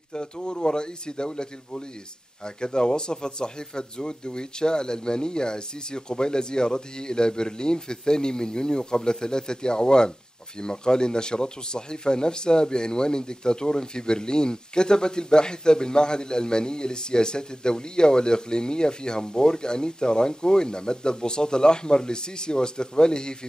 ديكتاتور ورئيس دولة البوليس. هكذا وصفت صحيفة زود دويتشا الألمانية السيسي قبيل زيارته إلى برلين في الثاني من يونيو قبل ثلاثة أعوام. وفي مقال نشرته الصحيفة نفسها بعنوان ديكتاتور في برلين كتبت الباحثة بالمعهد الألماني للسياسات الدولية والإقليمية في هامبورغ أنيتا رانكو إن مد البساط الأحمر للسيسي واستقباله في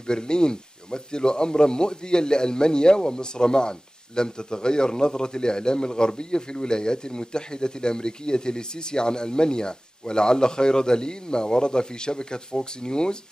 برلين يمثل أمرا مؤذيا لألمانيا ومصر معا. لم تتغير نظرة الإعلام الغربي في الولايات المتحدة الأمريكية للسيسي عن ألمانيا ولعل خير دليل ما ورد في شبكة فوكس نيوز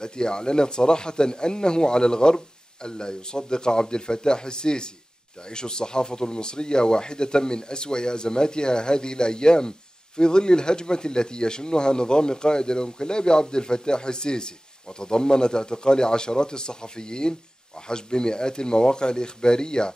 التي أعلنت صراحة أنه على الغرب ألا يصدق عبد الفتاح السيسي. تعيش الصحافة المصرية واحدة من أسوأ أزماتها هذه الأيام في ظل الهجمة التي يشنها نظام قائد الانقلاب عبد الفتاح السيسي وتضمنت اعتقال عشرات الصحفيين وحجب مئات المواقع الإخبارية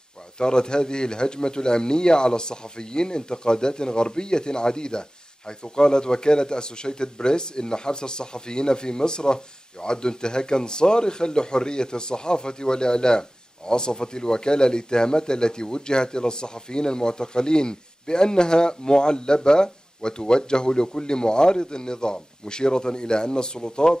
وأثارت هذه الهجمة الأمنية على الصحفيين انتقادات غربية عديدة حيث قالت وكالة أسوشيتد بريس إن حبس الصحفيين في مصر يعد انتهاكا صارخا لحرية الصحافة والإعلام. ووصفت الوكالة الاتهامات التي وجهت إلى الصحفيين المعتقلين بأنها معلبة وتوجه لكل معارض النظام مشيرة إلى أن السلطات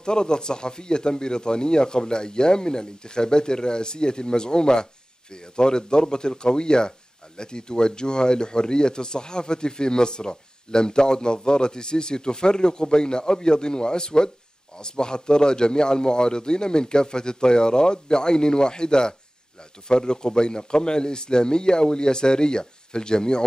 طردت صحفية بريطانية قبل أيام من الانتخابات الرئاسية المزعومة في إطار الضربة القوية التي توجهها لحرية الصحافة في مصر. لم تعد نظارة السيسي تفرق بين أبيض وأسود وأصبحت ترى جميع المعارضين من كافة التيارات بعين واحدة. لا تفرق بين قمع الإسلامية أو اليسارية فالجميع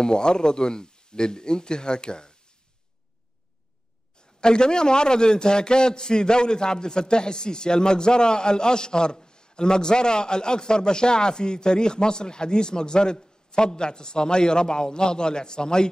معرض للانتهاكات. الجميع معرض للانتهاكات في دولة عبد الفتاح السيسي المجزرة الأشهر. المجزرة الأكثر بشاعة في تاريخ مصر الحديث مجزرة فض اعتصامي ربعة والنهضة الاعتصامي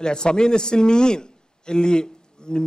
الاعتصاميين السلميين اللي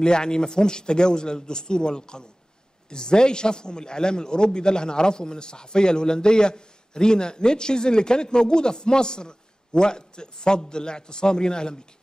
يعني ما فيهمش تجاوز للدستور ولا القانون إزاي شافهم الإعلام الأوروبي ده اللي هنعرفه من الصحفية الهولندية رينا نيتشيز اللي كانت موجودة في مصر وقت فض الاعتصام؟ رينا أهلا بيكي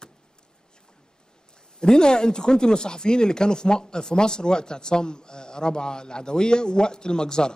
رينا أنت كنت من الصحفيين اللي كانوا في مصر وقت اعتصام آه، رابعه العدوية ووقت المجزرة.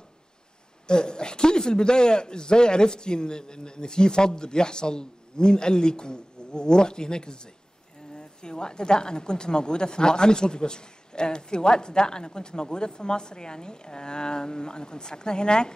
احكي لي في البداية إزاي عرفتي ان ان في فض بيحصل؟ مين قال لك؟ ورحتي هناك إزاي؟ في وقت ده أنا كنت موجودة في ع- علي مصر. صوتك بس. آه، في وقت ده أنا كنت موجودة في مصر يعني. أنا كنت ساكنة هناك.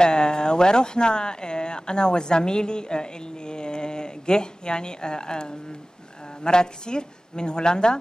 آه، ورحنا آه، أنا وزميلي آه، اللي جه يعني آه، آه، مرات كتير من هولندا. آه، آه،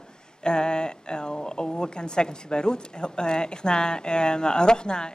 وهو كان ساكن في بيروت. آه، إحنا آم، رحنا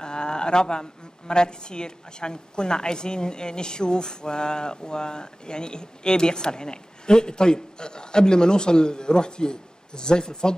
آه، رابع مرات كتير عشان كنا عايزين نشوف و- ويعني إيه بيحصل هناك. إيه طيب آه، قبل ما نوصل رحتي إزاي في الفض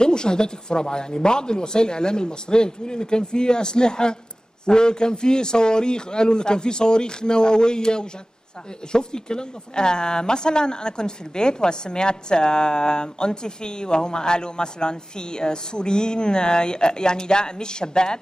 إيه مشاهداتك في رابعة؟ يعني بعض الوسائل الإعلام المصرية بتقول إن كان في أسلحة وكان في صواريخ قالوا إن صح. كان في صواريخ نووية ومش عارف صح. إيه، شفتي الكلام ده في آه مثلا أنا كنت في البيت وسمعت آه انتفي وهم قالوا مثلا في آه سوريين آه يعني ده مش شباب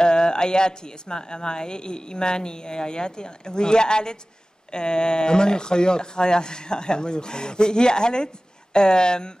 آه آياتي اسمها؟ إيماني آياتي وهي قالت آه الخياط. خياط الخياط. هي قالت آم،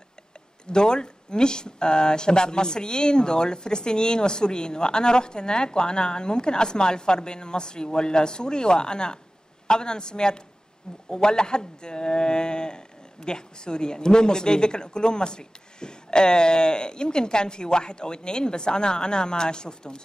دول مش آه، شباب مصريين. مصريين دول فلسطينيين وسوريين وأنا رحت هناك وأنا ممكن أسمع الفرق بين المصري والسوري وأنا ابدا سمعت ولا حد آه، بيحكوا سوري يعني. كلهم مصريين. كلهم مصريين. آه، يمكن كان في واحد أو اثنين بس أنا أنا ما شفتهمش.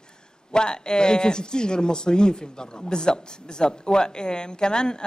و انت ما آه، شفتيش غير المصريين في مدار رابعه بالضبط. بالضبط وكمان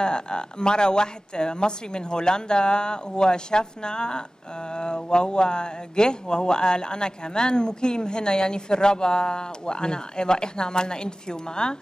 مرة واحد آه، مصري من هولندا هو شافنا آه، وهو جه وهو قال أنا كمان مقيم هنا يعني في الربا وأنا إحنا عملنا انترفيو معاه.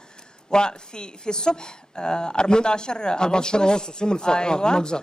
وفي في الصبح آه، 14 14 أغسطس يوم الفض أيوة. آه المجزره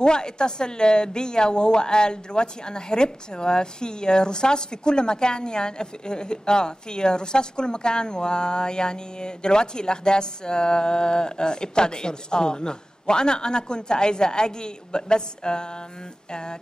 هو اتصل بيا وهو قال دلوقتي أنا هربت وفي رصاص في كل مكان يعني في آه في رصاص في كل مكان ويعني دلوقتي الأحداث آه آه ابتدات سخونة، نعم. وأنا أنا كنت عايزة أجي بس آه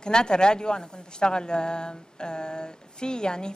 قناة الراديو أنا كنت بشتغل آه في يعني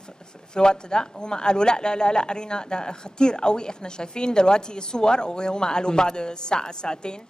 في- الوقت ده هم قالوا لا لا لا لا رينا ده خطير قوي إحنا شايفين دلوقتي صور وهم قالوا بعد ساعة ساعتين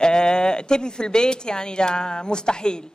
آه، تبي في البيت يعني ده مستحيل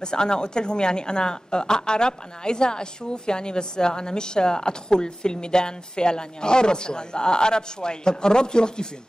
بس أنا قلت لهم يعني أنا آه، أقرب أنا عايزة أشوف يعني بس أنا مش أدخل في الميدان فعلا يعني أقرب مثلاً شوية. أقرب شوية طب قربتي رحتي فين؟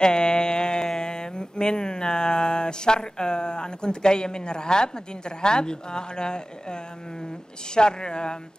آه، من آه، شر آه، أنا كنت جاية من رهاب مدينة رهاب على الشر آم،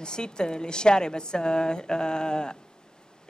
نسيت الإشارة بس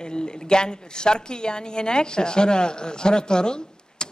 الجانب الشرقي يعني هناك. شارع شارع الطيران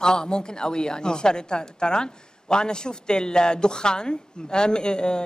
آه ممكن قوي يعني آه. شارع ط- طيران وأنا شفت الدخان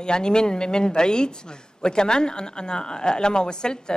يعني من من بعيد. وكمان أنا لما وصلت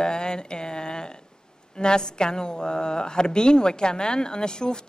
ناس كانوا آه، هاربين وكمان أنا شفت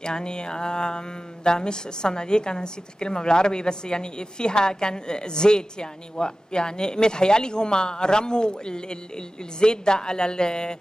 يعني ده مش صناديق أنا نسيت الكلمة بالعربي بس يعني فيها كان زيت يعني يعني متهيألي هما رموا ال- ال- ال- الزيت ده على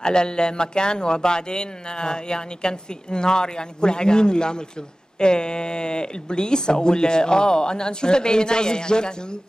على المكان وبعدين آه، آه. يعني كان في نار يعني كل مين حاجة اللي عمل كده؟ آه البوليس أو آه. آه أنا أنا شفت بعنايه يعني كان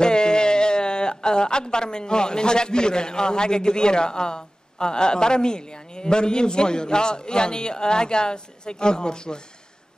آه آه، أكبر من آه، من جاك كبيرة. يعني، آه حاجة كبيرة آه. آه, آه, آه براميل يعني برميل صغير آه. آه. يعني آه. حاجة أكبر آه. شوية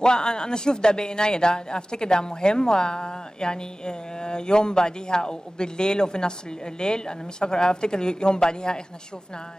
وأنا أشوف ده بعنايه ده أفتكر ده مهم ويعني آه، يوم بعديها أو بالليل أو في نص الليل أنا مش فاكر أفتكر يوم بعديها إحنا شفنا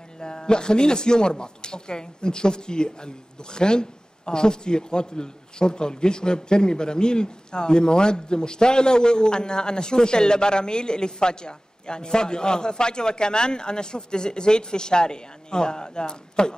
لا خلينا في يوم 14 okay أنت شفتي الدخان آه. وشفتي قوات الشرطة والجيش وهي بترمي براميل آه. لمواد مشتعلة و... أنا أنا شفت. البراميل اللي فاجئه يعني فاضية، آه. فاجئه وكمان أنا شفت زيت في الشارع يعني آه. ده ده طيب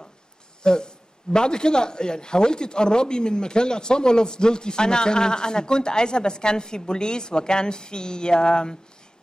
آه. آه، بعد كده يعني حاولتي تقربي من مكان الاعتصام ولا فضلتي في أنا مكان انت أنا أنا فيه؟ كنت عايزة بس كان في بوليس وكان في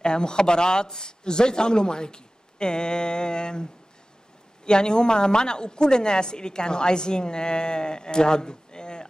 آه، مخابرات إزاي تعاملوا معاكي؟ يعني هما معنا وكل الناس اللي كانوا آه. آه. عايزين آه، آه، يعدوا.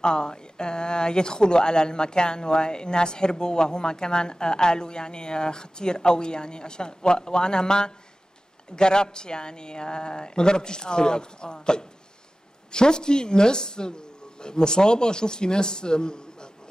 آه, آه, آه يدخلوا على المكان والناس هربوا وهما كمان آه قالوا يعني آه خطير قوي يعني عشان وأنا ما جربت يعني آه ما جربتيش تدخلي آه، أكتر آه. طيب شفتي ناس مصابة شفتي ناس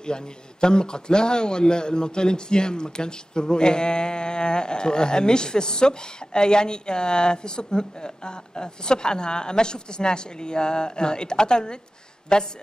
يعني تم قتلها ولا المنطقة اللي انت فيها ما كانش الرؤية آه، مش. في الصبح آه، يعني آه، في الصبح آه، آه، في الصبح أنا ما شفت ناس اللي آه، نعم. آه، اتقتلت بس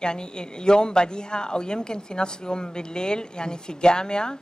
يعني اليوم بعديها أو يمكن في نفس اليوم بالليل يعني في جامعة.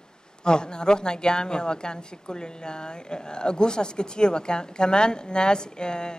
آه. إحنا رحنا جامعة آه. وكان في كل آه، جثث كتير وكمان ناس آه،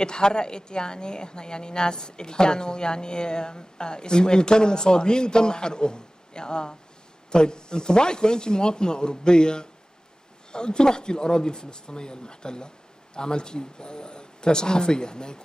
اتحرقت يعني. إحنا يعني ناس اللي اتحرقت. كانوا يعني آه، آه، اللي أسود كانوا آه، مصابين تم آه، حرقهم. آه. طيب انطباعك وأنت مواطنة أوروبية انت رحتي الأراضي الفلسطينية المحتلة؟ عملتي آه، كصحفية هناك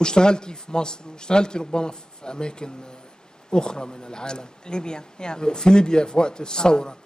واشتغلتي في مصر واشتغلتي ربما في أماكن آه، أخرى من العالم. ليبيا يا. في ليبيا في وقت الثورة.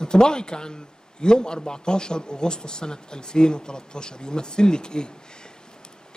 انطباعك عن يوم 14 أغسطس سنة 2013 يمثل لك إيه؟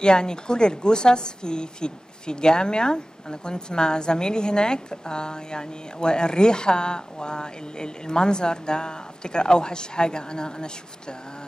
يعني كل الجثث في في في جامعة. أنا كنت مع زميلي هناك آه يعني والريحة والمنظر ده أفتكر أوحش حاجة أنا أنا شفت آه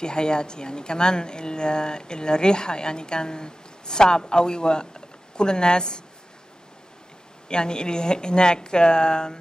في حياتي. يعني كمان ال- الريحة يعني كان صعب قوي وكل الناس يعني اللي هناك آه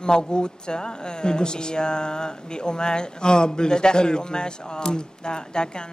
موجود آه آه، بقماش آه داخل القماش. آه. ده ده كان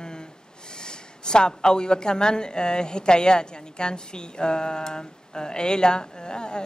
صعب قوي وكمان حكايات. يعني كان في عيلة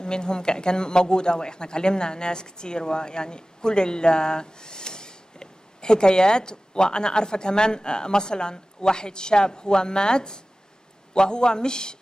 منهم كا- كان موجودة وإحنا كلمنا ناس كتير ويعني كل الحكايات وأنا عارفة كمان مثلا واحد شاب هو مات. وهو مش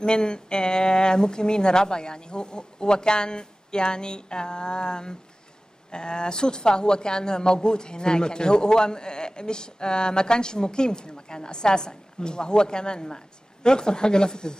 من آه، مقيمين ربا يعني. هو هو كان يعني آه، صدفة هو كان موجود هناك. يعني. هو آه، مش ما كانش مقيم في المكان أساسا يعني. وهو كمان مات إيه أكتر حاجة لفتت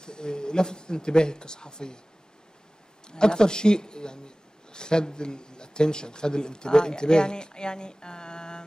لفتت انتباهك كصحفية؟ أكتر شيء يعني خد الاتنشن خد الانتباه آه، انتباهك؟ يعني يعني آه،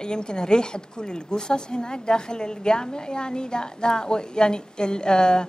يمكن ريحة كل الجثث هناك داخل الجامع يعني ده ده يعني ال- آه،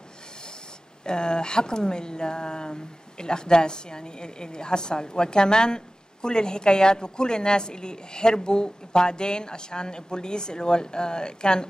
آه، حكم آه، الأحداث يعني ال- اللي حصل. وكمان كل الحكايات وكل الناس اللي هربوا بعدين عشان البوليس اللي آه، كان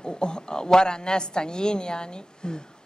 ورا ناس تانيين يعني.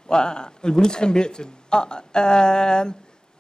و البوليس كان بيقتل. آه، آه،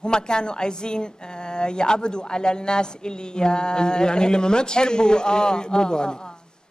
هم كانوا عايزين آه، يقبضوا على الناس اللي آه، يعني اللي ما ماتش هربوا آه يقبضوا آه، عليه. آه،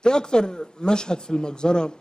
إيه أكتر مشهد في المجزرة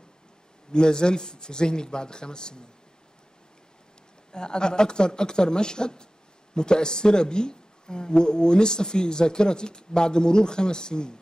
لا زال في ذهنك بعد خمس سنين؟ أكبر. أكتر أكتر مشهد متأثرة بيه ولسه في ذاكرتك بعد مرور خمس سنين.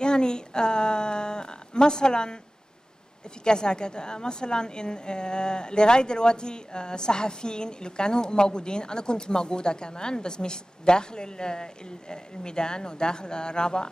يعني آه، مثلا في كذا كذا مثلا إن آه، لغاية دلوقتي آه، صحفيين اللي كانوا موجودين أنا كنت موجودة كمان بس مش داخل ال- ال- الميدان وداخل رابع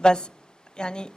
بس يعني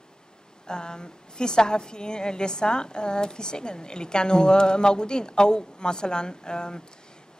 في صحفيين لسه آه، في سجن اللي كانوا آه، موجودين. أو مثلا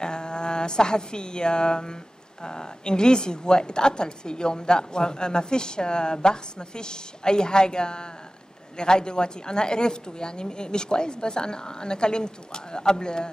آه، صحفي إنجليزي هو اتقتل في اليوم ده. وما فيش بحث ما فيش أي حاجة لغاية دلوقتي. أنا عرفته يعني مش كويس بس أنا أنا كلمته قبل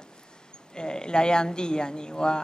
الأيام دي يعني. و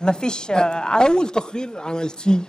ما فيش أول تقرير عملتيه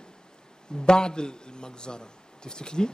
بعد المجزرة. تفتكريه؟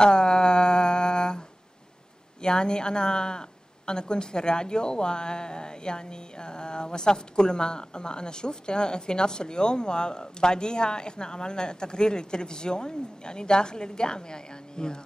آه يعني أنا أنا كنت في الراديو ويعني آه وصفت كل ما ما أنا شفت في نفس اليوم. وبعديها إحنا عملنا تقرير للتلفزيون يعني داخل الجامعة يعني آه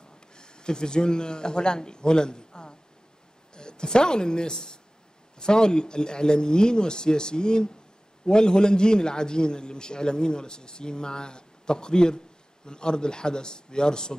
تلفزيون آه، هولندي. هولندي. آه. تفاعل الناس تفاعل الإعلاميين والسياسيين والهولنديين العاديين اللي مش إعلاميين ولا سياسيين مع تقرير من أرض الحدث بيرصد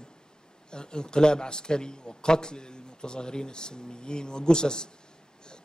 انقلاب عسكري وقتل المتظاهرين السلميين وجثث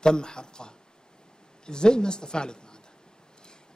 تم حرقها. إزاي الناس تفاعلت مع ده؟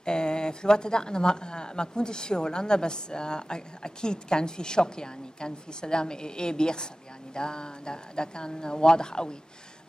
آه، في الوقت ده أنا ما آه، كنتش في هولندا بس آه، أكيد كان في شوك يعني كان في صدام إيه إيه بيحصل يعني ده ده ده كان واضح قوي.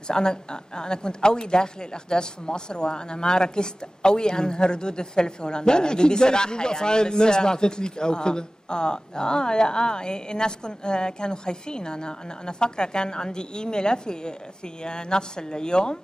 بس أنا آه، أنا كنت قوي داخل الأحداث في مصر وأنا ما ركزت قوي عن ردود الفعل في هولندا. يعني أكيد بصراحه ردود افعال الناس آه، بعتت لك أو آه كده. آه آه لا آه الناس كن آه كانوا خايفين. أنا أنا أنا فاكرة كان عندي إيميل في في آه، نفس اليوم.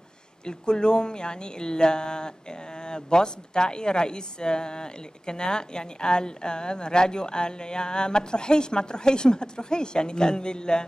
كلهم يعني البوس بتاعي رئيس آه، القناه يعني قال آه، راديو قال يا ما تروحيش ما تروحيش ما تروحيش. يعني كان بالحروف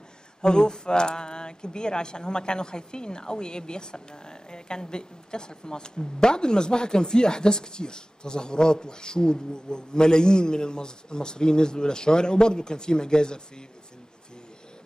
آه، كبيرة عشان هم كانوا خايفين قوي إيه بيحصل آه، كان بتحصل في مصر. بعد المذبحة كان في أحداث كتير تظاهرات وحشود وملايين من المص- المصريين نزلوا إلى الشوارع وبرضه كان في مجازر في في في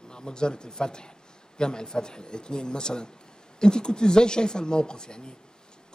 مع مجزرة الفتح جامع الفتح اثنين مثلا. انت كنت إزاي شايفة الموقف؟ يعني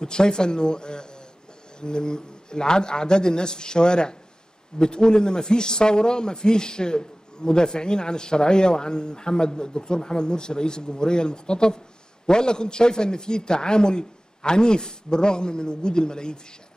كنت شايفة إنه آه، إن أعداد الناس في الشوارع بتقول إن مفيش ثورة مفيش مدافعين عن الشرعية وعن محمد الدكتور محمد مرسي رئيس الجمهورية المختطف ولا كنت شايفة إن في تعامل عنيف بالرغم من وجود الملايين في الشارع؟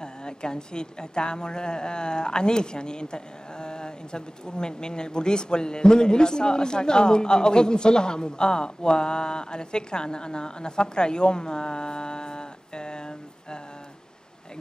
آه، كان في تعامل آه، عنيف يعني. أنت آه، أنت بتقول من من البوليس وال من البوليس آه، آه، والقوات. المسلحة عموما. آه وعلى فكرة أنا أنا أنا فاكرة يوم آه، آه،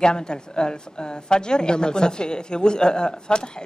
الف- الفجر إحنا كنا. في في آه، آه، فتح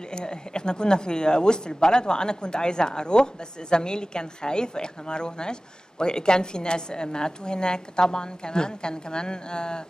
إحنا كنا في وسط البلد وأنا كنت عايزة أروح بس زميلي كان خايف وإحنا ما روحناش وكان في ناس ماتوا هناك طبعا كمان نعم. كان كمان آه،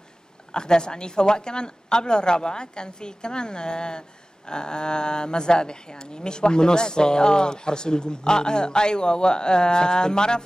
أحداث عنيفة وكمان قبل الرابعة كان في كمان آه، مذابح يعني مش واحدة بس منصه آه. والحرس الجمهوري آه آه أيوه آه مرة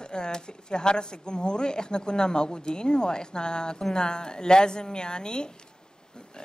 في حرس الجمهوري إحنا كنا موجودين وإحنا كنا لازم يعني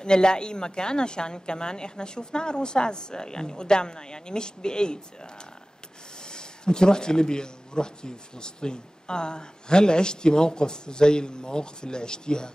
نلاقي مكان عشان كمان إحنا شفنا رصاص يعني قدامنا يعني مش بعيد. انت رحتي ليبيا ورحتي فلسطين. آه. هل عشتي موقف زي المواقف اللي عشتيها؟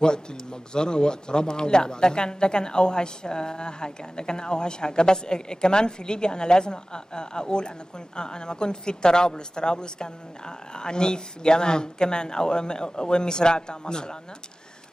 وقت المجزرة وقت رابعة وما لا ده؟ كان ده كان أوحش آه، حاجة ده كان أوحش حاجة. بس آه، كمان في ليبيا أنا لازم أ- أقول أنا كنت آه، أنا ما كنت في طرابلس. طرابلس كان آه، عنيف كمان آه. كمان أو أو مصراتة مثلا.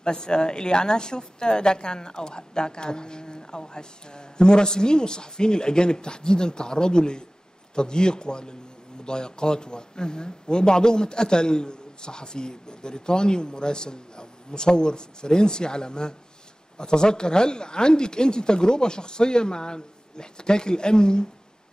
بس آه، اللي أنا شفت آه، ده كان اوحش ده كان أوحش آه، المراسلين والصحفيين الأجانب تحديدا تعرضوا لتضييق وللمضايقات و... وبعضهم اتقتل صحفي بريطاني ومراسل أو مصور فرنسي على ما أتذكر. هل عندك أنت تجربة شخصية مع الاحتكاك الأمني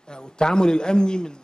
أو التعامل الأمني من من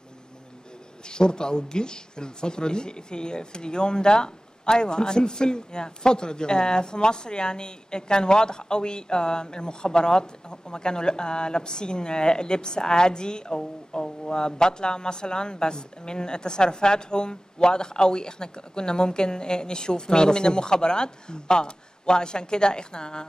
الشرطة أو الجيش في الفترة دي؟ في في اليوم ده أيوه في في, في. الفترة دي. آه، في مصر يعني كان واضح قوي آه، المخابرات هم كانوا آه، لابسين آه، لبس عادي أو أو آه، بطلة مثلا بس من تصرفاتهم واضح قوي إحنا كنا ممكن نشوف مين من. المخابرات آه وعشان كده إحنا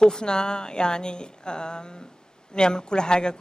خوفنا يعني نعمل كل حاجة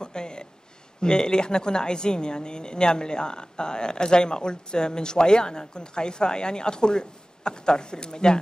اللي إحنا كنا عايزين يعني نعمل آه، آه، زي ما قلت من شوية أنا كنت خايفة يعني أدخل أكتر في الميدان.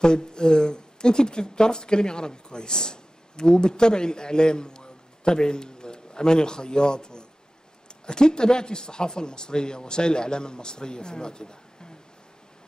طيب آه، انت بت- بتعرفي تتكلمي عربي كويس وبتتابعي الإعلام وبتتابعي أمان الخياط و... أكيد تابعتي الصحافة المصرية وسائل الإعلام المصرية في الوقت ده.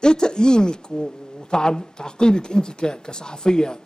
إيه تقييمك وتعقيبك انت كصحفية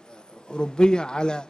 أوروبية على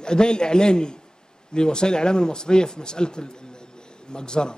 الأداء الإعلامي لوسائل الإعلام المصرية في مسألة ال- ال- المجزرة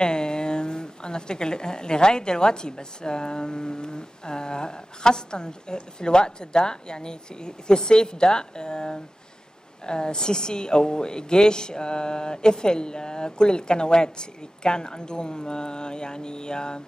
أنا أفتكر لغاية دلوقتي بس آه، خاصة في الوقت ده يعني في في الصيف ده آه، سيسي أو الجيش آه، قفل آه، كل القنوات اللي كان عندهم آه، يعني آه،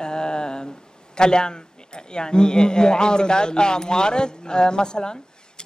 آه، كلام يعني معارض لل- معارض. آه، مثلا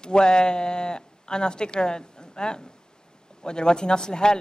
وأنا أفتكر ودلوقتي نفس الحال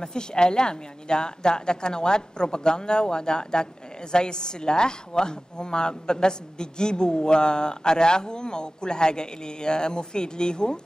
ما فيش اعلام يعني. ده ده ده قنوات بروباغندا وده ده زي السلاح وهم بس بيجيبوا آه، ارائهم أو كل حاجة اللي آه، مفيد ليهم.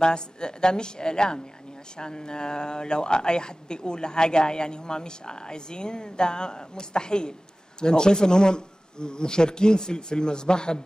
بس ده مش اعلام يعني عشان آه، لو أي حد بيقول حاجة يعني هم مش عايزين ده مستحيل. أو- شايف إن هم مشاركين في في المذبحه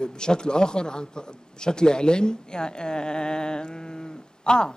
بشكل آخر عن بشكل إعلامي؟ يعني آه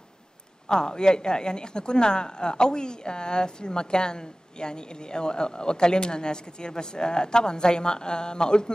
آه يعني إحنا كنا قوي آه، في المكان يعني اللي وكلمنا ناس كتير بس آه، طبعا زي ما آه، ما قلت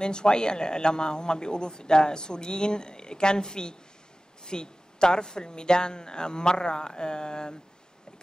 من شوية لما هم بيقولوا ده سوريين كان في في طرف الميدان مرة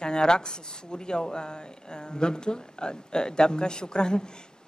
كان رقص سوري أو، آم، دبكة؟ آه، آه، دبكة شكرا.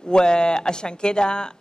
وعشان كده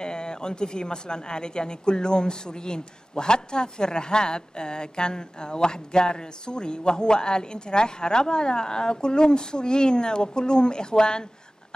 آه، أنت في مثلا قالت يعني كلهم سوريين. وحتى في الرهاب آه، كان آه، واحد جار سوري وهو قال أنت رايحة رابعة كلهم سوريين وكلهم إخوان.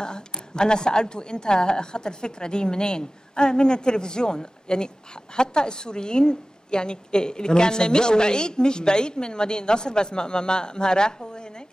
آه، أنا سألته أنت أخذت الفكرة دي منين؟ من التلفزيون. يعني حتى السوريين يعني اللي كان مش بعيد مش بعيد من مدينة نصر بس ما ما ما, راحوا هناك.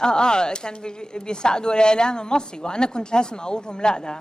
آه آه كان بي- بيساعدوا الإعلام المصري. وأنا كنت لازم أقول لهم لا ده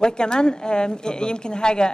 وكمان يمكن حاجة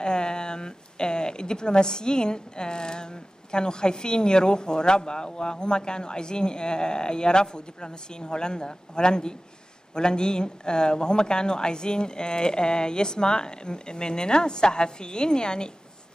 الدبلوماسيين كانوا خايفين يروحوا ربع وهم كانوا عايزين يعرفوا دبلوماسيين هولندا هولندي هولنديين وهم كانوا عايزين يسمع مننا الصحفيين يعني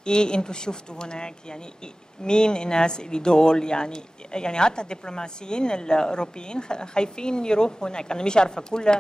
إيه أنتوا شفتوا هناك؟ يعني إيه مين الناس اللي دول؟ يعني يعني حتى الدبلوماسيين الأوروبيين خايفين يروحوا هناك. أنا مش عارفة كل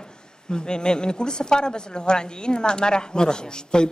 من, كل سفارة بس الهولنديين ما ما راحوش ما راحوش. طيب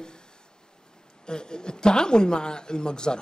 آه، التعامل مع المجزرة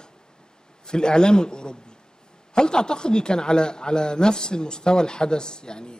في الإعلام الأوروبي هل تعتقدي كان على على نفس المستوى الحدث؟ يعني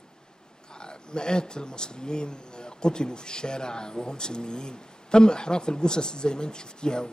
مئات المصريين قتلوا في الشارع وهم سلميين تم إحراق الجثث زي ما أنت شفتيها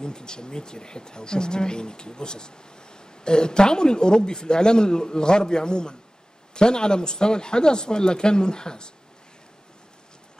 ويمكن شميتي ريحتها وشفتي بعينك الجثث. التعامل الأوروبي في الإعلام الغربي عموما كان على مستوى الحدث ولا كان منحاز؟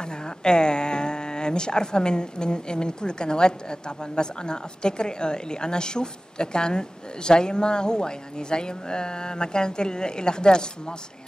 أنا آه مش عارفة من من من كل القنوات آه، طبعا بس أنا أفتكر آه اللي أنا شفت كان زي ما هو يعني زي آه ما كانت ال- الأحداث في مصر يعني.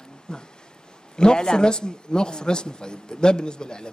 الموقف الإعلام. الرسمي الموقف الرسمي طيب. ده بالنسبة للإعلام.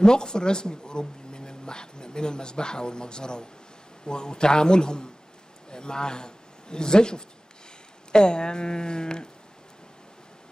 الموقف الرسمي الأوروبي من المح... من المذبحة والمجزرة و... وتعاملهم معها إزاي شفتي؟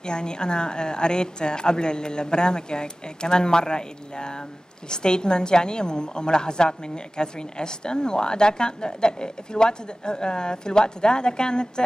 يعني أنا آه، قريت آه، قبل البرنامج آه، كمان مرة الستيتمنت يعني ملاحظات من كاثرين استون وده كان في الوقت في الوقت ده ده كانت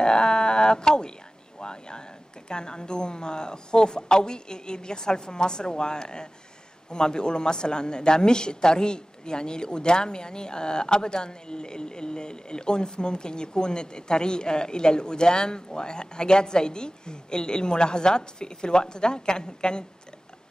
قوي يعني كان عندهم خوف قوي اللي بيحصل في مصر وهم بيقولوا مثلا ده مش الطريق يعني القدام يعني آه، ابدا ال ال ال العنف ممكن يكون الطريق آه، إلى القدام وحاجات زي دي. ال- الملاحظات في, في الوقت ده كان كانت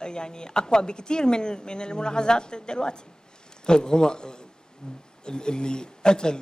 آه، يعني أقوى بكثير من من الملاحظات دلوقتي. طيب هو اللي قتل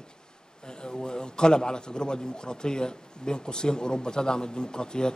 وانقلب على تجربة ديمقراطية بين قوسين أوروبا تدعم الديمقراطيات.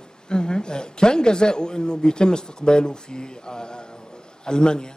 كان جزاؤه إنه بيتم استقباله في ألمانيا.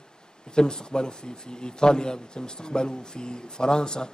بيتم استقباله في في إيطاليا بيتم استقباله في فرنسا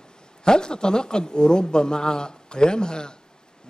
هل تتناقض أوروبا مع قيامها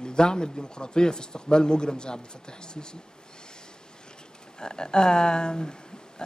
لدعم الديمقراطية في استقبال مجرم زي عبد الفتاح السيسي؟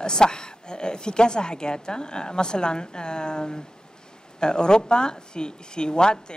صح آه، في كذا حاجات آه، مثلا آه، أوروبا في في وقت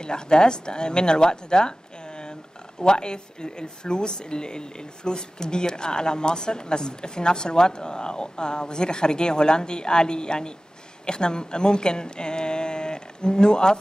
الأحداث آه، من الوقت ده وقف ال- الفلوس ال- ال- الفلوس كبير على مصر بس في نفس الوقت آه، آه، وزير الخارجية هولندي قال يعني إحنا ممكن آه، نوقف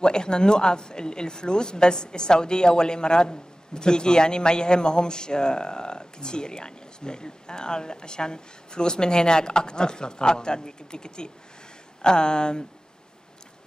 وإحنا نوقف ال- الفلوس بس السعودية والإمارات بتدفع. بيجي يعني ما يهمهمش كتير يعني. عشان فلوس من هناك أكتر طبعاً. أكتر بك- بكتير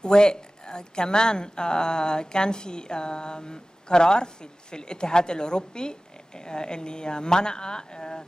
وكمان كان في قرار في في الاتحاد الأوروبي آه، اللي منع آه،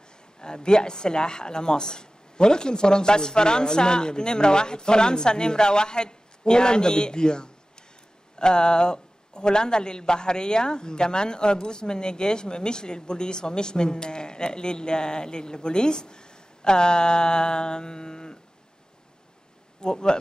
آه، بيع السلاح على مصر. ولكن فرنسا بس فرنسا نمرة واحد فرنسا نمرة واحد هولندا يعني بتبيع. آه هولندا للبحرية كمان آه، جزء من الجيش مش للبوليس ومش من لل- للبوليس.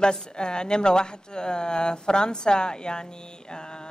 بس نمرة واحد فرنسا يعني آه،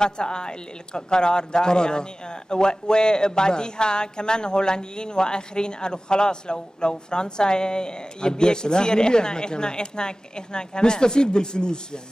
قطع ال- القرار ده قرار. يعني آه، وبعديها كمان هولنديين وآخرين قالوا خلاص لو لو فرنسا هتبيع يبيع كتير إحنا إحنا كمان. إحنا إحنا إحنا كمان نستفيد بالفلوس يعني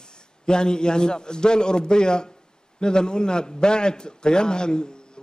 يعني يعني بالظبط. الدول الأوروبية نقدر نقول إنها باعت قيمها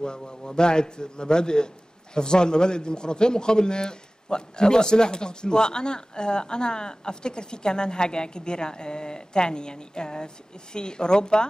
و- وباعت مبادئ حفظها المبادئ الديمقراطية مقابل ان هي و- تبيع سلاح وتاخد فلوس. وأنا آه، أنا أفتكر في كمان حاجة كبيرة آه، تاني يعني آه، في- أوروبا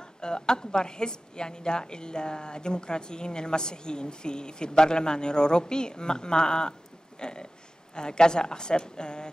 أكبر حزب يعني ده الديمقراطيين المسيحيين في في البرلمان الأوروبي مع- كذا احزاب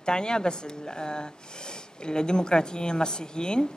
تانية بس ال- الديمقراطيين المسيحيين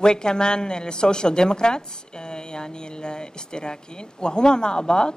وكمان السوشيال ديمقراطس يعني الإشتراكيين وهما مع بعض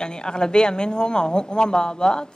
يعني أغلبية منهم هم مع بعض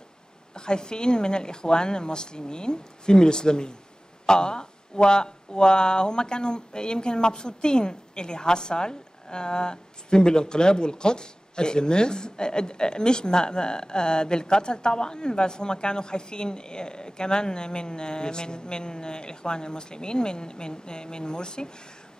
خايفين من الإخوان المسلمين. في من الإسلاميين. آه و وهم كانوا يمكن مبسوطين اللي حصل. آه مبسوطين بالانقلاب والقتل قتل الناس. آه، آه، مش ما ما- بالقتل طبعا بس هم كانوا خايفين كمان من. من من الإخوان المسلمين من من من مرسي.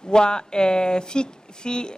وفي في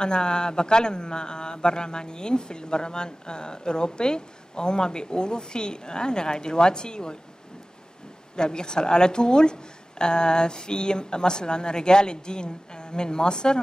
أنا بكلم برلمانيين في البرلمان الأوروبي. وهم بيقولوا في آه، لغاية دلوقتي ده بيحصل على طول آه، في مثلا رجال الدين آه، من مصر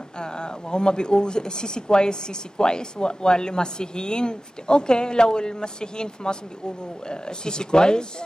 وهم بيقولوا السيسي كويس السيسي كويس والمسيحيين أوكي لو المسيحيين في مصر بيقولوا السيسي السيسي كويس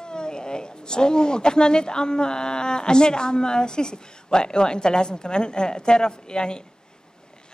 إحنا ندعم السيسي. ندعم سيسي. وإنت لازم كمان تعرف يعني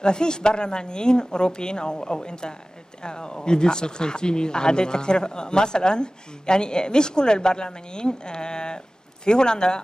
ما فيش برلمانيين أوروبيين أو أو انت يوديت سرخنتيني كثير. مثلا يعني مش كل البرلمانيين آه، في هولندا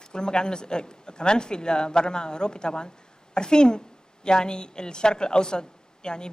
في كل مكان آه، كمان في البرلمان الأوروبي طبعا عارفين يعني الشرق الأوسط يعني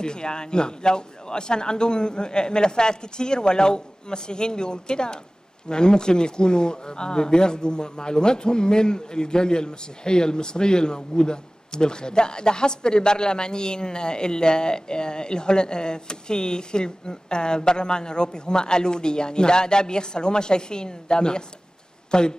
فيها. يعني نعم. لو عشان عندهم ملفات كتير ولو مسيحيين بيقول كده يعني ممكن يكونوا آه. بياخدوا معلوماتهم من الجالية المسيحية المصرية الموجودة بالخارج ده ده حسب البرلمانيين ال- آه، آه، في في البرلمان الأوروبي. هم قالوا لي يعني نعم. ده ده بيحصل. هم شايفين ده نعم. بيحصل. طيب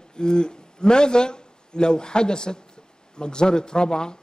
ماذا لو حدثت مجزرة رابعة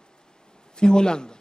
في هولندا؟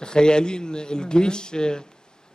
تخيلي إن الجيش آه،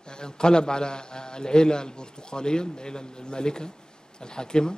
آه، انقلب على آه، العيلة البرتقالية العيلة المالكة الحاكمة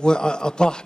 وأطاح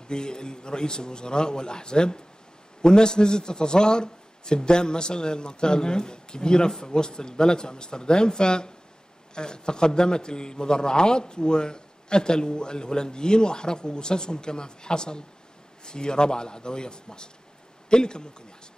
برئيس الوزراء والأحزاب. والناس نزلت تتظاهر في الدام مثلا المنطقة الكبيرة في وسط البلد في أمستردام فتقدمت المدرعات وقتلوا الهولنديين وأحرقوا جثثهم كما حصل في ربع العدوية في مصر إيه اللي كان ممكن يحصل؟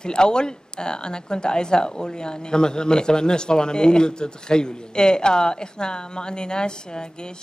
في الأول آه، أنا كنت عايزة أقول يعني إحنا ما ما نتمناش طبعا أنا إيه. بقول تخيل يعني إيه آه إحنا ما عندناش آه، جيش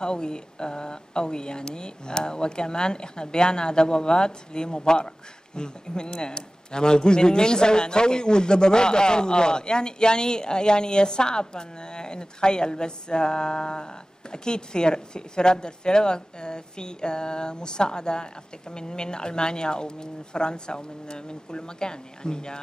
قوي آه قوي يعني آه وكمان إحنا بعنا دبابات لمبارك. من آه يعني ما من بجيش قوي. والدبابات آه آه آه مبارك. يعني يعني يعني صعب ان نتخيل بس آه أكيد في في, رد الفعل آه في آه مساعدة افتكر من من ألمانيا أو من فرنسا أو من من كل مكان يعني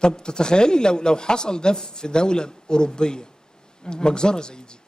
طب تتخيلي لو لو حصل ده في دولة أوروبية مجزرة زي دي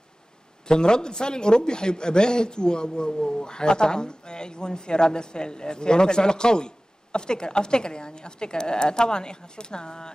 كان رد الفعل الأوروبي هيبقى باهت و- و- و- آه آه، يكون في رد فعل في رد فعل قوي. أفتكر أفتكر يعني أفتكر. آه، طبعا إحنا شفنا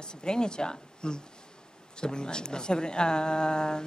سربرنيتسا سربرنيتسا نعم. سربرن آه،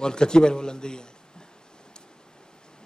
والكتيبة الهولندية.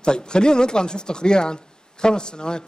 طيب خلينا نطلع نشوف تقرير عن خمس سنوات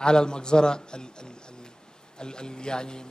على المجزرة ال ال ال ال ال يعني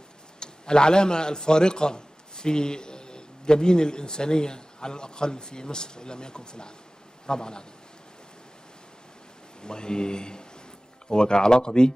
العلامة الفارقة في جبين الإنسانية. على الأقل في مصر إن لم يكن في العالم. رابعه العالم والله هو كعلاقة بيه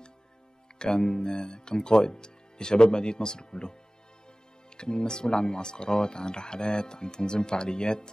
كان كان قائد لشباب مدينة نصر كلهم. كان مسؤول عن معسكرات عن رحلات عن تنظيم فعاليات.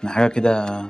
كان حاجة كده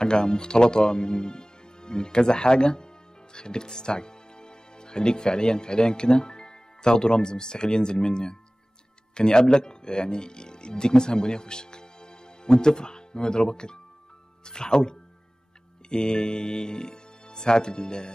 حاجة مختلطة من من كذا حاجة تخليك تستعجب تخليك فعليا فعليا كده تاخده رمز مستحيل ينزل منه يعني. كان يقابلك يعني يديك مثلا بنية في وشك وأنت تفرح إن هو يضربك كده تفرح قوي إيه ساعة ال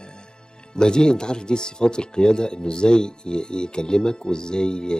ما دي أنت عارف دي صفات القيادة إنه إزاي يكلمك وإزاي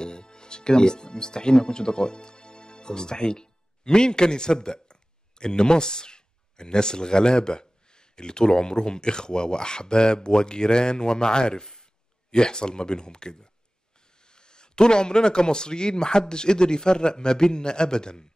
عشان كده ي- مست- مستحيل ما يكونش ده قائد. مستحيل. مين كان يصدق إن مصر الناس الغلابة اللي طول عمرهم إخوة وأحباب وجيران ومعارف يحصل ما بينهم كده؟ طول عمرنا كمصريين محدش قدر يفرق ما بيننا ابدا.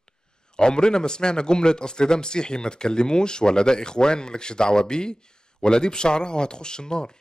عمرنا ما سمعنا جملة أصل ده مسيحي ما تكلموش ولا ده إخوان مالكش دعوة بيه ولا دي بشعرها وهتخش النار.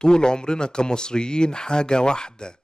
طول عمرنا كمصريين حاجة واحدة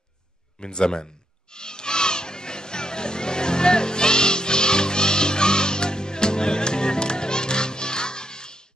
من زمان.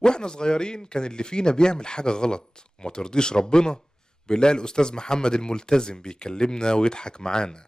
وإحنا صغيرين كان اللي فينا بيعمل حاجة غلط وما ترضيش ربنا بنلاقي الأستاذ محمد الملتزم بيكلمنا ويضحك معانا.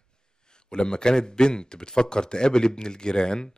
ولما كانت بنت بتفكر تقابل ابن الجيران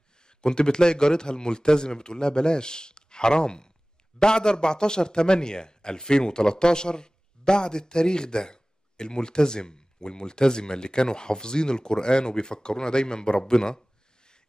كنت بتلاقي جارتها الملتزمة بتقول لها بلاش حرام. بعد 14 8 2013 بعد التاريخ ده الملتزم والملتزمة اللي كانوا حافظين القرآن وبيفكرونا دايما بربنا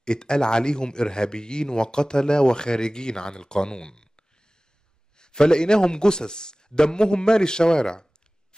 اتقال عليهم إرهابيين وقتلة وخارجين عن القانون. فلقيناهم جثث دمهم مالي الشوارع.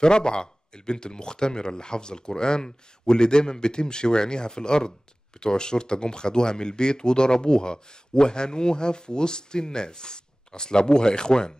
في رابعة البنت المختمرة اللي حافظة القرآن واللي دايما بتمشي وعينيها في الأرض بتوع الشرطة جم خدوها من البيت وضربوها وهنوها في وسط الناس. أصل أبوها إخوان.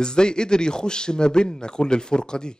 إزاي قدر يخش ما بيننا كل الفرقة دي؟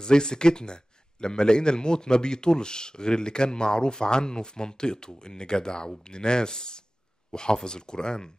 إزاي سكتنا لما لقينا الموت ما بيطولش غير اللي كان معروف عنه في منطقته إن جدع وابن ناس وحافظ القرآن.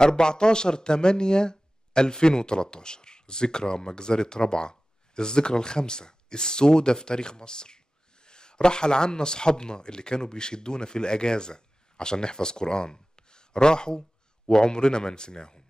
14 8 2013 ذكرى مجزرة رابعة الذكرى الخامسة السودة في تاريخ مصر. رحل عنا أصحابنا اللي كانوا بيشدونا في الأجازة عشان نحفظ قرآن. راحوا وعمرنا ما نسيناهم.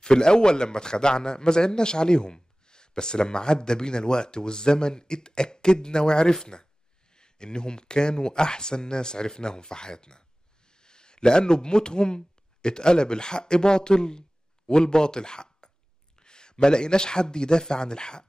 في الأول لما اتخدعنا ما زعلناش عليهم بس لما عدى بينا الوقت والزمن اتأكدنا وعرفنا إنهم كانوا أحسن ناس عرفناهم في حياتنا. لأنه بموتهم اتقلب الحق باطل والباطل حق. ما لقيناش حد يدافع عن الحق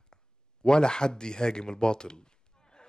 ولا حد يهاجم الباطل.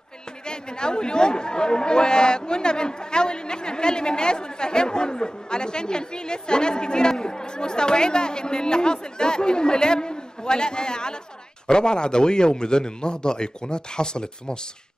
في الميدان من أول يوم وكنا بنحاول إن إحنا نكلم الناس ونفهمهم علشان كان في لسه ناس كتيرة مش مستوعبة إن اللي حاصل ده انقلاب ولا آه، على شرعية. رابعة العدوية وميدان النهضة أيقونات حصلت في مصر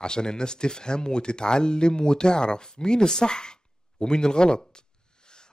عشان الناس تفهم وتتعلم وتعرف مين الصح ومين الغلط.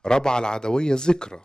رابعة العدوية ذكرى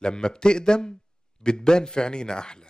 لما بتقدم بتبان في عينينا أحلى.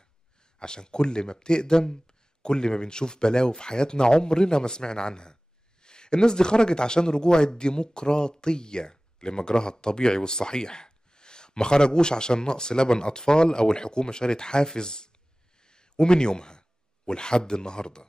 عشان كل ما بتقدم كل ما بنشوف بلاوي في حياتنا عمرنا ما سمعنا عنها. الناس دي خرجت عشان رجوع الديمقراطية لمجراها الطبيعي والصحيح. ما خرجوش عشان نقص لبن أطفال أو الحكومة شالت حافز. ومن يومها ولحد النهاردة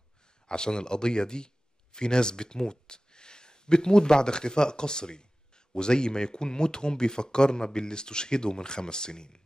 عشان القضية دي في ناس بتموت. بتموت بعد اختفاء قسري وزي ما يكون موتهم بيفكرنا باللي استشهدوا من خمس سنين.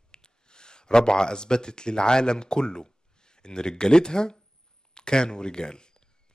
رابعة أثبتت للعالم كله إن رجالتها كانوا رجال.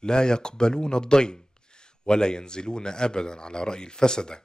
لا يقبلون الضيم ولا ينزلون أبدا على رأي الفسدة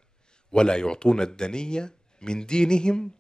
ولا يعطون الدنية من دينهم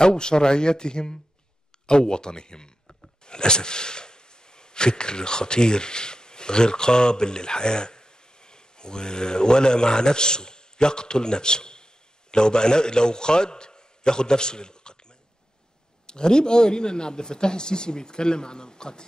أو شرعيتهم أو وطنهم. للأسف فكر خطير غير قابل للحياة ولا مع نفسه يقتل نفسه. لو بقى لو قاد ياخد نفسه للقتل غريب قوي لينا ان عبد الفتاح السيسي بيتكلم عن القتل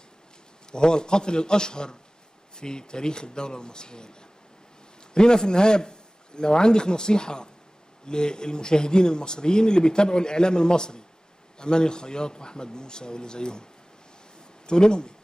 وهو القاتل الأشهر في تاريخ الدولة المصرية الآن. رينا في النهاية لو عندك نصيحة للمشاهدين المصريين اللي بيتابعوا الإعلام المصري أماني الخياط وأحمد موسى واللي زيهم تقول لهم إيه؟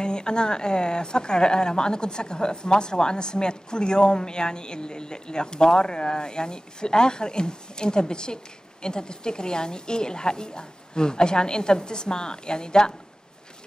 يعني أنا آه، فكر آه، لما أنا كنت ساكنه في مصر وأنا سمعت كل يوم يعني ال ال الأخبار آه، يعني في الآخر أنت بتشك انت تفتكر يعني إيه الحقيقة؟ مم. عشان انت بتسمع يعني ده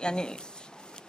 يعني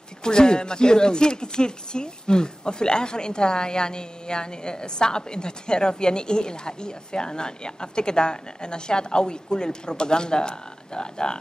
في كل كتير- مكان. كتير. كتير كتير كتير. مم. وفي الآخر انت يعني يعني صعب انت تعرف يعني إيه الحقيقة فعلا. يعني افتكر ده نشاط قوي كل البروباغندا ده ده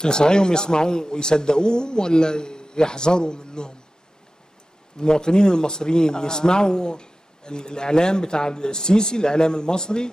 تنصحيهم يسمعوه ويصدقوهم ولا يحذروا منهم؟ المواطنين المصريين يسمعوا ال- الإعلام بتاع السيسي الإعلام المصري؟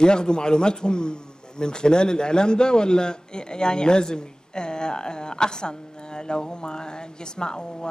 ياخدوا معلوماتهم من خلال الإعلام ده ولا يعني لازم آه، آه، أحسن لو هما يسمعوا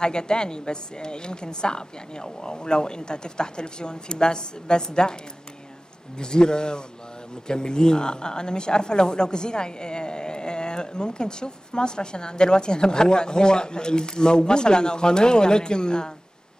حاجة تاني بس يمكن صعب يعني أو أو لو أنت تفتح تلفزيون في بس بس ده يعني الجزيره ولا مكملين آه، أنا مش عارفة لو لو جزيرة آه، ممكن تشوف في مصر عشان أنا دلوقتي هو برا أنا هو عارفة. موجود أو ممكن ولكن آه.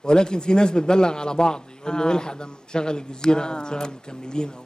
ولكن في ناس بتبلغ على بعض يقول له آه. الحق ده مشغل الجزيرة أو آه. مشغل مكملين أو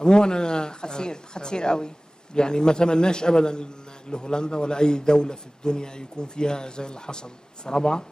عموما أنا خطير خطير قوي. يعني ما تمناش ابدا لهولندا ولا أي دولة في الدنيا يكون فيها زي اللي حصل في رابعة.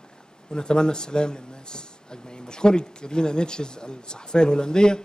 ونتمنى السلام للناس أجمعين. بشكرك رينا نيتشز الصحفية الهولندية.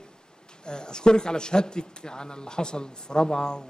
آه، أشكرك على شهادتك عن اللي حصل في رابعة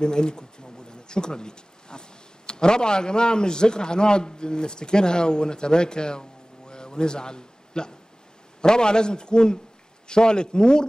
بما إنك كنت موجودة هناك. شكرا ليكي. رابعة يا جماعة مش ذكرى هنقعد نفتكرها ونتباكى و- ونزعل. لا. رابعة لازم تكون شعلة نور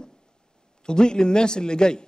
تضيء للناس اللي جاي.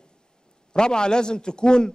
رابعة لازم تكون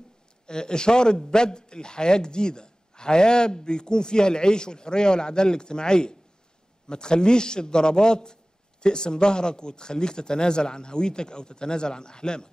آه، إشارة بدء الحياة جديدة. حياة بيكون فيها العيش والحرية والعدالة الاجتماعية. ما تخليش الضربات تقسم ظهرك وتخليك تتنازل عن هويتك أو تتنازل عن أحلامك.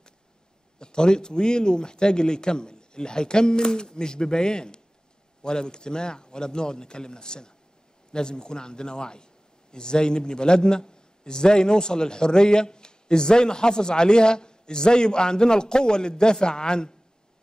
الطريق طويل ومحتاج اللي يكمل. اللي هيكمل مش ببيان ولا باجتماع ولا بنقعد نكلم نفسنا. لازم يكون عندنا وعي. إزاي نبني بلدنا؟ إزاي نوصل للحرية؟ إزاي نحافظ عليها؟ إزاي يبقى عندنا القوة اللي تدافع عن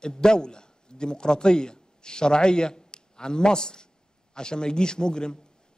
الدولة الديمقراطية الشرعية عن مصر عشان ما يجيش مجرم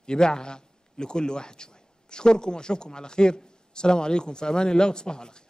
يبيعها لكل واحد شوية. أشكركم وأشوفكم على خير. السلام عليكم. في أمان الله وتصبحوا على خير.